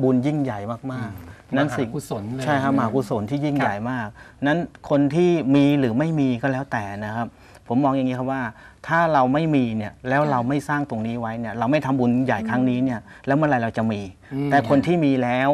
บุญยิ่งใหญ่มากๆ นั่นสิ่งมหากุศลเลยใช่ครับมหากุศลที่ยิ่งครับใหญ่มาก นั้นคนที่มีหรือไม่มีก็แล้วแต่นะครับ ผมมองอย่างนี้ครับว่า ถ้าเราไม่มีเนี่ยแล้วเราไม่สร้างตรงนี้ไว้เนี่ยเราไม่ทำบุญใหญ่ครั้งนี้เนี่ยแล้วเมื่อไหรเราจะมีอืมแต่คนที่มีแล้ว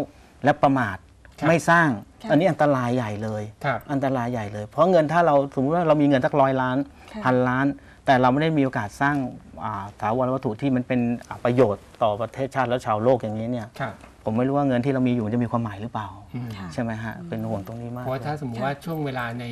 และประมาทครับไม่สร้างค่ะอันนี้อันตรายใหญ่เลยครับอันตรายใหญ่เลย เพราะเงินถ้าเราสมมติว่าเรามีเงินสักร้อยล้านค่ะพันล้าน แต่เราไม่ได้มีโอกาสสร้างอ่าถาวรวัตถุที่มันเป็นอ่าประโยชน์ต่อประเทศชาติและชาวโลกอย่างนี้เนี่ยครับ ผมไม่รู้ว่าเงินที่เรามีอยู่จะมีความหมายหรือเปล่าอืมค่ะใช่ไหมฮะเป็นห่วงตรงนี้มากเพราะว่าถ้าสมมติว่าช่วงเวลาใน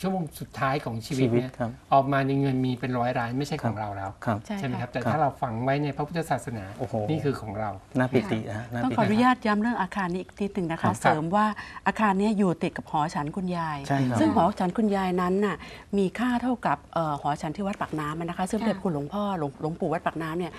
ชั่วโมงสุดท้ายของชีวิตชีวิตเนี่ยครับออกมาในเงินมีเป็นร้อยล้านไม่ใช่ของเราแล้ว ครับ ใช่ใช่ไหมค่ะครับแต่ครับถ้าเราฝังไว้ในพระพุทธศาสนาโอ้โห นี่คือของเรา น่าปิตินะฮะน่าต้องปิขออติ นุญาตย้ำเรื่องอาคารนี้อีกทีหนึ่งนะครัคะ บ เสริมว่าอาคารเนี้อยู่ติดกับหอฉันคุณยาย ใช่ครับ ซึ่งหอฉันคุณยายนั้นน่ะมีค่าเท่ากับเอ่อหอฉันที่วัดปากน้ำนะคะ ซึ่งเป็นคุณหลวงพ่อหลวงหลวงปู่วัดปากน้ำเนี่ย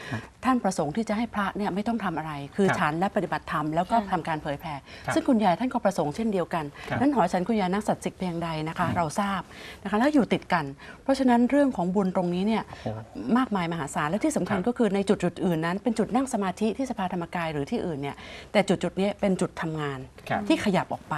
ท่านประสงค์ที่จะให้พระเนี่ยไม่ต้องทำอะไร คือครับฉันและปฏิบัติธรรมแล้วก็ค่ะทำการเผยแผ่ครับซึ่งคุณยายท่านก็ประสงค์เช่นเดียวกันครับ นั้นหอฉันคุณยายนักสัตว์สิกเพียงใดนะคะ เราทราบนะคะแล้วอยู่ติดกัน เพราะฉะนั้นเรื่องของบุญตรงนี้เนี่ยโอ้มากมายมหาศาลและที่สำคัญครับก็คือในจุดจุดๆอื่นนั้น เป็นจุดนั่งสมาธิที่สภาธรรมกายหรือที่อื่นเนี่ยแต่จุดจุดๆนี้เป็นจุดทำงานครับที่ขยับออกไป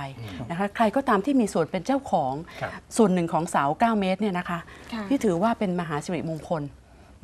นะคะใครก็ตามที่มีส่วนเป็นเจ้าของครับส่วนหนึ่งของเสา 9 เมตรเนี่ยนะคะค่ะที่ถือว่าเป็นมหาสิริมงคล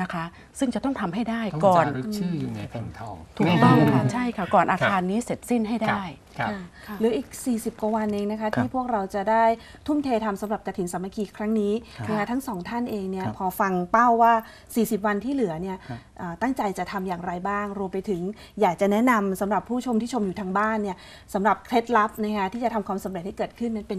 นะคะ ซึ่งจะต้องทำให้ได้ต้องก่อนจารึกชื่ออยู่ในแผ่นทองถูกต้องค่ะใช่ค่ะ ก่อนอาคารนี้เสร็จสิ้นให้ได้ ครับ ค่ะเหลืออีก 40 กว่าวันเองนะคะครับที่พวกเราจะได้ทุ่มเททำสำหรับกระถินสามัคคีครั้งนี้นะคะทั้งสองท่านเองเนี่ยครับพอฟังเป้าว่า 40 วันที่เหลือเนี่ยอ่าตั้งใจจะทำอย่างไรบ้าง รวมไปถึงอยากจะแนะนำสำหรับผู้ชมที่ชมอยู่ทางบ้านเนี่ยสำหรับเคล็ดลับนะคะที่จะทำความสำเร็จให้เกิดขึ้นนั้นเป็น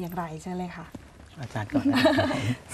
อย่างไรใช่เลยค่ะ อาจารย์ก่อนนะครับ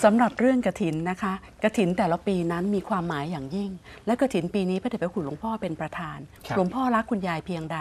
สำหรับเรื่องกระถินนะคะกระถินแต่ละปีนั้นมีความหมายอย่างยิ่ง และกระถินปีนี้พระเดชพระคุณหลวงพ่อเป็นประธาน ครับหลวงพ่อรักคุณยายเพียงใด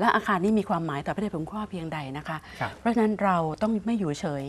และอาคารนี้มีความหมายต่อพระเดชพระคุณหลวงพ่อเพียงใดนะคะ ครับเพราะฉะนั้นเราต้องไม่อยู่เฉย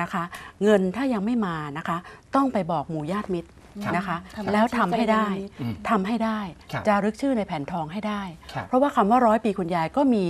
นะคะ เงินถ้ายังไม่มานะคะ ต้องไปบอกหมู่ญาติมิตรนะคะทำหน้าที่แล้วทำให้ได้ใจดีอืมทำให้ได้ครับจารึกชื่อในแผ่นทองให้ได้ ครับเพราะว่าคำว่าร้อยปีคุณยายก็มี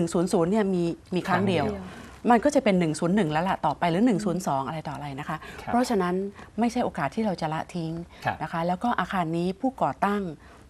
100เนี่ยมีมีครั้งเดียว ครั้งเดียว มันก็จะเป็น 101 แล้วล่ะต่อไปหรือ 102 อะไรต่ออะไรนะคะครับเพราะฉะนั้นไม่ใช่โอกาสที่เราจะละทิ้งครับนะคะ แล้วก็อาคารนี้ผู้ก่อตั้ง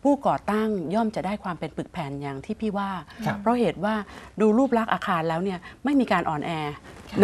ผู้ก่อตั้งย่อมจะได้ความเป็นปึกแผ่นอย่างที่พี่ว่าครับเพราะเหตุว่าดูรูปลักษณ์อาคารแล้วเนี่ยไม่มีการอ่อนแอ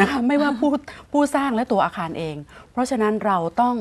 นะคะไม่ว่าผู้ผู้สร้างและตัวอาคารเอง เพราะฉะนั้นเราต้อง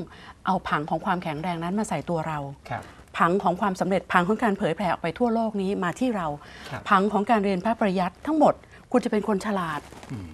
เอาผังของความแข็งแรงนั้นมาใส่ตัวเราครับผังของความสำเร็จผังของการเผยแผ่ออกไปทั่วโลกนี้มาที่เราครับผังของการเรียนพระปริยัติทั้งหมด คุณจะเป็นคนฉลาดอืม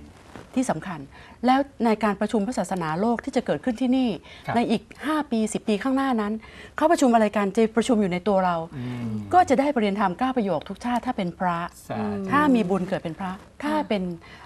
ที่สำคัญ แล้วในการประชุมพระศาสนาโลกที่จะเกิดขึ้นที่นี่ครับในอีก 5 ปี 10 ปีข้างหน้านั้นเขาประชุมอะไรกันจะประชุมอยู่ในตัวเราอืมก็จะได้ประเรียนธรรม9ประโยคทุกชาติถ้าเป็นพระสาธุถ้ามีบุญเกิดเป็นพระ ถ้าเป็น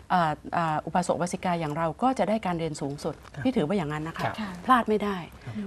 เอ่อเอ่ออุปาสกอุบาสิกาอย่างเราก็จะได้การเรียนสูงสุดพี่ถือว่าอย่างนั้นนะคะครับพลาดไม่ได้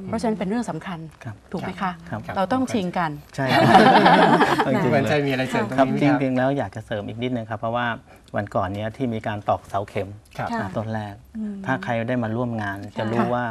เพราะฉะนั้นเป็นเรื่องสำคัญครับถูกไหมคะครับเราต้องชิงกันใช่ ครับจริงคุณๆวันเลใจยมีอะไรเสริมตรงครับนี้ไหมจครับ ริงๆแล้วอยากจะเสริมอีกนิดนึงครับเพราะว่าวันก่อนเนี้ยที่มีการตอกเสาเข็มครับค่ะอ่าต้นแรก ถ้าใครได้มาร่วมงาน จะรู้ค่ะว่า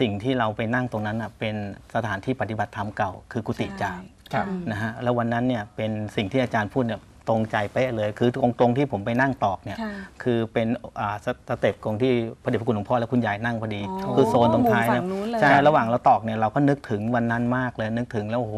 สิ่งที่เราไปนั่งตรงนั้นน่ะเป็นสถานที่ปฏิบัติธรรมเก่า คือกุฏิจ่า ครับ นะฮะแล้ววันนั้นเนี่ยเป็นสิ่งที่อาจารย์พูดเนี่ย ตรงใจเป๊ะเลย คือตรงตรงที่ผมไปนั่งตอกเนี่ยค่ะคือเป็นอ่าสสเต็ปของที่พระเดชพระคุณหลวงพ่อและคุณยายนั่งพอดี อ๋อคือโซนตรงท้ายมุมฝั่นะงนู้นเลย ใช่ระหว่างเราตอกเนี่ยเราก็นึกถึงวันนั้นมากเลยนึกถึงแล้วโอ้โห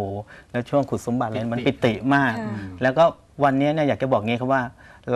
แล้วช่วงขุดสมบัติเลยมันปิปิติติมากค่ะแล้วก็วันนี้เนี่ยอยากจะบอกงี้ครับว่า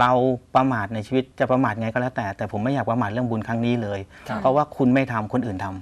เราประมาทในชีวิตจะประมาทไงก็แล้วแต่แต่ผมไม่อยากประมาทเรื่องบุญครั้งนี้เลยครับเพราะว่าคุณไม่ทำคนอื่นทำอ่า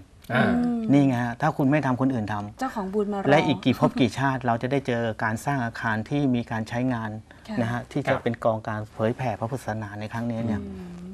นี่ไงฮะถ้าคุณไม่ทำคนอื่นทำเจ้าของบุญมารอและอีกกี่ภพกี่ชาติ เราจะได้เจอการสร้างอาคารที่มีการใช้งานค่ะนะฮะที่ครัจะบเป็นกองการเผยแผ่พระพุทธศาสนาในครั้งนี้เนี่ย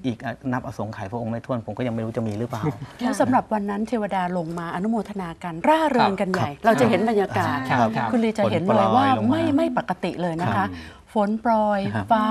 อีกนับอสงไขยพระองค์ไม่ท้วนผมก็ยังไม่รู้จะมีหรือเปล่า แล้วสำหรับวันนั้นเทวดาลงมาอนุโมทนากันร่าเริงกันใหญ่ เราจะเห็นบรรยากาศครับครับคุณลีจะเห็นเลยว่าฝนโปรยลงมาไม่ไม่ปกติเลยนะครัคะบ ฝนโปรยครับฟ้า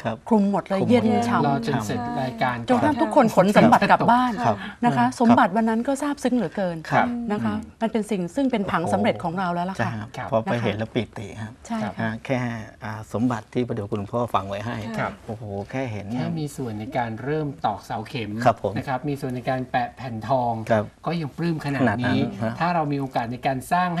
ครับ คลุมหมดเลยคลุมหมด เย็นเลยฉ่รอจนเสร็จรายการำจนกระทั่งทุกคนขนสมบัติกลับบ้านครับ นะคะ สมบัติวันนั้นก็ซาบซึ้งเหลือเกินครับ นะคะ มันเป็นสิ่งซึ่งเป็นผังสำเร็จของเราแล้วล่ะใช่ค่ะ ครับครับ พอไปนะคะเห็นแล้วปิติครับใช่ครับค่ะฮะแค่อ่าสมบัติที่พระเดชคุณหลวงพ่อฝังไว้ให้ครับ โอ้โหแค่เห็น แค่มีส่วนในการเริ่มตอกเสาเข็มครับผมนะครับ มีส่วนในการแปะแผ่นทอง ครับก็ยังปลื้มขนาดขนาดนั้นนี้ฮะถ้าเรามีโอกาสในการสร้างใ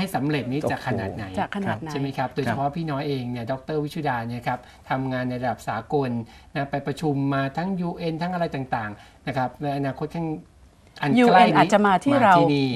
ห้สำเร็จนี้จะขนาดไหน จะขนาดไหน ใช่ไหมครับ โดยเฉพาะพี่น้อยเองเนี่ย ดรวิชุดาเนี่ยครับทำงานในระดับสากลนะไปประชุมมาทั้ง UN ทั้งอะไรต่างๆนะครับในอนาคตข้างอัน UN ใกล้นี้อาจจะมาที่เรานี่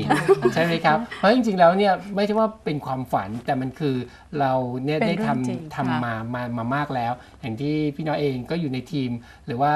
ใช่ไหมครับ เพราะจริงๆแล้วเนี่ยไม่ใช่ว่าเป็นความฝันแต่มันคือเราเนี่ยเป็นได้เรื่องจริงทำทำมามามามากแล้ว อย่างที่พี่น้อยเองก็อยู่ในทีม หรือว่า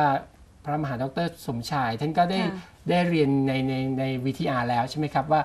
พระมหาดรสมชาย ท่านก็ได้ค่ะได้เรียนในในในวิทยาแล้วใช่ไหมครับว่า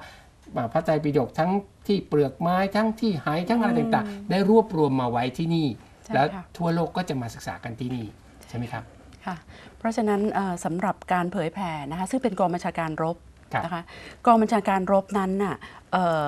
อ่าพระไตรปิฎกทั้งที่เปลือกไม้ทั้งที่หายทั้งอะไรต่างๆ ได้รวบรวมมาไว้ที่นี่ใช่ แล้วค่ะทั่วโลกก็จะมาศึกษากันที่นี่ใช่ไหมครับค่ะเพราะฉะนั้นเอ่อสำหรับการเผยแผ่นะคะซึ่งเป็นกองบัญชาการรบครับนะคะกองบัญชาการรบนั้นน่ะเอ่อ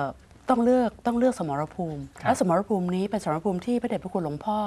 ต้องเลือกต้องเลือกสมรภูมิครับและสมรภูมินี้เป็นสมรภูมิที่พระเดชพระคุณหลวงพ่อ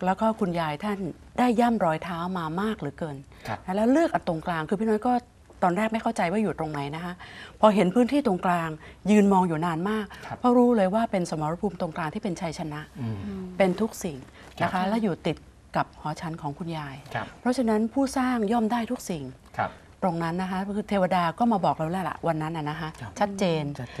แล้วก็คุณยายท่านได้ย่ำรอยเท้ามามากเหลือเกินครับนะแล้วเลือกอันตรงกลางคือพี่น้อยก็ ตอนแรกไม่เข้าใจว่าอยู่ตรงไหนนะคะพอเห็นพื้นที่ตรงกลาง ยืนมองอยู่นานมาก ครับเพราะรู้เลยว่าเป็นสมรภูมิตรงกลางที่เป็นชัยชนะ อืม เป็นทุกสิ่งนะครัคะบ และอยู่ติดกับหอชั้นของคุณยาย ครับเพราะฉะนั้นผู้สร้างย่อมได้ทุกสิ่ง ครับ ตรงนั้นนะคะคือเทวดาก็มาบอกเราแล้วล่ะวันนั้นนะนะคะครับ ชัดเจนชัดเจ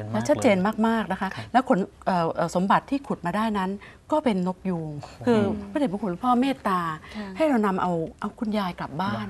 นมากและชัดเจนลย มากๆนะคะ แล้วขนเอ่อเอ่อสมบัติที่ขุดมาได้นั้น ก็เป็นนกยูงคือพระเดชพระคุณหลวงพ่อเมตตาค่ะให้เรานำเอาเอาคุณยายกลับบ้าน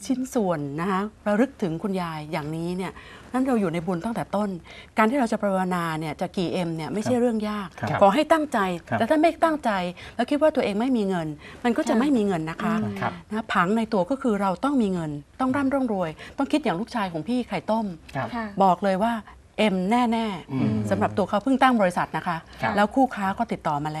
ชิ้นส่วนนะคะระลึกถึงคุณยายอย่างนี้เนี่ยนั้นเราอยู่ในบุญตั้งแต่ต้น การที่เราจะภาวนาเนี่ยจะกี่เอ็มเนี่ยไม่ใช่เรื่องยากครับขอให้ตั้งใจครับแต่ถ้าไม่ตั้งใจ แล้วคิดว่าตัวเองไม่มีเงิน มันก็จะไม่มีเงินนะคะครับนะผังในตัวก็คือเราต้องมีเงิน ต้องร่ำร่ำรวย ต้องคิดอย่างลูกชายของพี่ไข่ต้มครับค่ะบอกเลยว่า เอ็มแน่อืมๆสำหรับตัวเขาเพิ่งตั้งบริษัทนะคะ ครับ แล้วคู่ค้าก็ติดต่อมาแ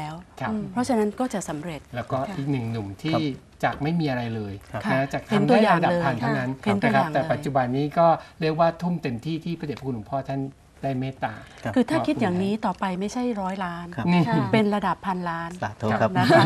ล้ว ครับ เพราะฉะนั้นก็จะสำเร็จ แล้วก็อีกหนึ่งหนุ่มครัที่บจากไม่มีอะไรเลยครับนะจากเห็นทำตัวได้อย่างระดับเลยพันเท่านั้นเห็นตัวนะครับอย่างแต่เลย ปัจจุบันนี้ก็เรียกว่าทุ่มเต็มที่ที่พระเดชพระคุณหลวงพ่อท่านได้เมตตา ครับ คือถ้าคิดอย่างนี้ต่อไปไม่ใช่ร้อยล้าน ครับ นี่ค่ะ เป็นระดับพันล้านสาธุครับ นะคะ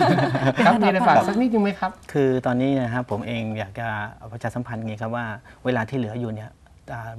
ครับมีอะไรฝากสักนิดนึงไหมครับ คือตอนนี้นะครับผมเองอยากจะประชาสัมพันธ์ไงครับว่าเวลาที่เหลืออยู่เนี่ยอ่า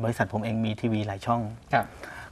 บริษัทผมเองมีทีวีหลายช่องครับ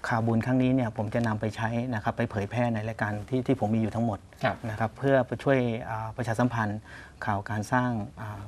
ข่าวบุญครั้งนี้เนี่ยผมจะนำไปใช้นะครับไปเผยแพร่ในรายการที่ที่ผมมีอยู่ทั้งหมดครับนะครับเพื่อไปช่วยอ่าประชาสัมพันธ์ข่าวการสร้างอ่า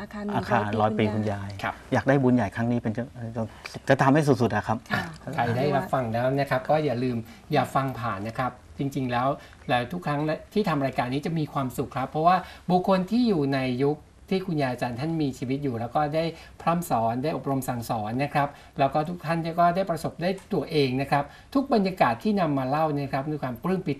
อาคารอาคารร้อยปีคุณยายครับอยากได้บุญใหญ่ครั้งนี้เป็นจะจะจะทำให้สุดๆอะครับค่ะใครได้รับฟังแล้วนะครับ ก็อย่าลืมอย่าฟังผ่านนะครับ จริง ๆ แล้วแล้วทุกครั้งที่ทำรายการนี้จะมีความสุขครับ เพราะว่าบุคคลที่อยู่ในยุค ที่คุณยายอาจารย์ท่านมีชีวิตอยู่ แล้วก็ได้พร่ำสอนได้อบรมสั่งสอนนะครับแล้วก็ทุกท่านก็ได้ประสบได้ตัวเองนะครับ ทุกบรรยากาศที่นำมาเล่าเนยครับด้วยความปลื้มปิ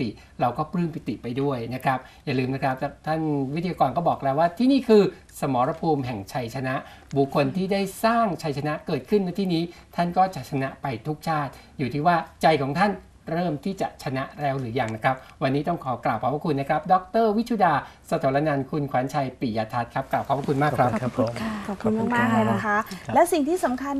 ติ เราก็ปลื้มปิติไปด้วยนะครับ อย่าลืมนะครับท่านวิทยากรก็บอกแล้วว่าที่นี่คือสมรภูมิแห่งชัยชนะ บุคคลที่ได้สร้างชัยชนะเกิดขึ้นในที่นี้ ท่านก็จะชนะไปทุกชาติ อยู่ที่ว่าใจของท่านเริ่มที่จะชนะแล้วหรือยังนะครับ วันนี้ต้องขอกราบขอบพระคุณนะครับ ดร วิชุดา สตรนันท์คุณขวัญชัยปิยทัศน์ครับกราบขอบพระคุณมากครับครับผมขอบคุณมากๆเลยนะคะ และสิ่งที่สำคัญ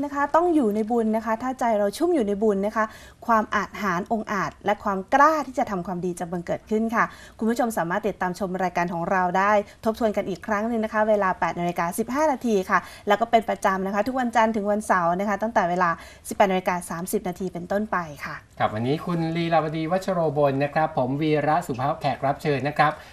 นะคะต้องอยู่ในบุญนะคะ ถ้าใจเราชุ่มอยู่ในบุญนะคะ ความอาจหารองค์อาจ และความกล้าที่จะทำความดีจะบังเกิดขึ้นค่ะ คุณผู้ชมสามารถติดตามชมรายการของเราได้ ทบทวนกันอีกครั้งหนึ่งนะคะ เวลา8นาฬิกา15 นาทีค่ะ แล้วก็เป็นประจำนะคะ ทุกวันจันทร์ถึงวันเสาร์นะคะ ตั้งแต่เวลา 18นาฬิกา30 นาทีเป็นต้นไปค่ะครับวันนี้คุณลีลาวดีวัชโรบลนะครับ ผมวีระสุภาพแขกรับเชิญนะครับอ่า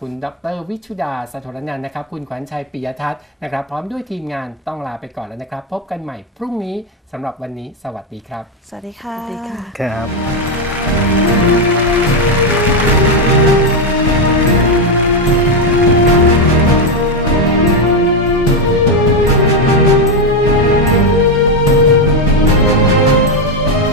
คุณดรวิชุดาสทรนันนะครับ คุณขวัญชัยปิยทัศน์นะครับ พร้อมด้วยทีมงานต้องลาไปก่อนแล้วนะครับ พบกันใหม่พรุ่งนี้สำหรับวันนี้ สวัสดีครับ สวัสดีค่ะ สวัสดีค่ะ ครับ